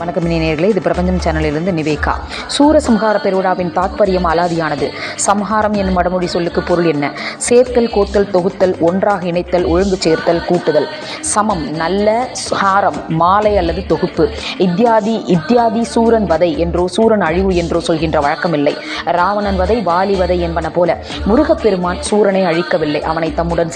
வணக்கம் இணையர்களே இது பிரபஞ்சம் சேனலிலிருந்து நிவேகா. சூரசம்ஹார பெருவிழாவின் தாத்பரியம் அலாதியானது. சம்ஹாரம் என்னும் வடமொழி சொல்லுக்கு பொருள் என்ன? சேர்த்தல் கோத்தல் தொகுத்தல் ஒன்றாக இணைத்தல் ஒழுங்கு சேர்த்தல் கூட்டுதல். சமம் நல்ல ஹாரம் மாலை அல்லது தொகுப்பு. இத்தியாதி இத்தியாதி சூரன் வதை என்றோ சூரன் அழிவு என்றோ சொல்கின்ற வழக்கமில்லை. ராவணன் வதை வாலி வதை என்பன போல. முருகப்பெருமான் சூரனை அழிக்கவில்லை. அவனை தம்முடன்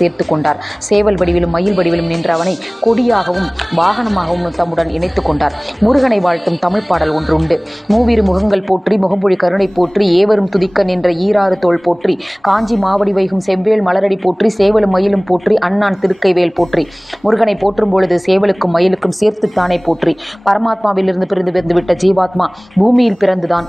சேர்த்து கொண்டார். சேவல் வடிவிலும் மயில் வடிவிலும் நின்ற அவனை கொடியாகவும் வாகனமாகவும் தம்முடன் இணைத்து கொண்டார். முருகன் வாழ்த்தும் தமிழ் பாடல் ஒன்று உண்டு மூவிரு முகங்கள் போற்றி முகம்பொழி கருணை போற்றி ஏவரும் துதிக்க நின்ற ஈராறு தோல் போற்றி காஞ்சி மாவடி வைகும் செவ்வேல் மலரடி போற்றி சேவலும் மயிலும் போற்றி அண்ணான் திருக்கைவேல் போற்றி. முருகனை போற்றும் பொழுது சேவலுக்கும் மயிலுக்கும் சேர்த்துத்தானே போற்றி. பரமாத்மாவிலிருந்து பிரிந்து பிறந்துவிட்ட ஜீவாத்மா பூமியில் பிறந்துதான்.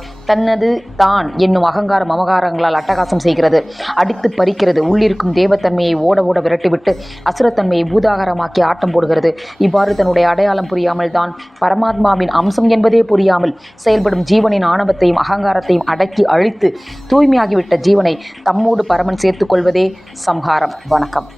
தன்னது தான் என்னும் அகங்காரம் அமகாரங்களால் அட்டகாசம் செய்கிறது. அடித்து பறிக்கிறது. உள்ளிருக்கும் தேவத்தன்மையை ஓட ஓட விரட்டிவிட்டு அசுரத்தன்மையை பூதாகாரமாக்கி ஆட்டம் போடுகிறது. இவ்வாறு தன்னுடைய அடையாளம் புரியாமல் தான் பரமாத்மாவின் அம்சம் என்பதே புரியாமல் செயல்படும் ஜீவனின் ஆணவத்தையும் அகங்காரத்தையும் அடக்கி அழித்து தூய்மையாகிவிட்ட ஜீவனை தம்மோடு பரமன் சேர்த்துக் கொள்வதே சம்ஹாரம். வணக்கம்.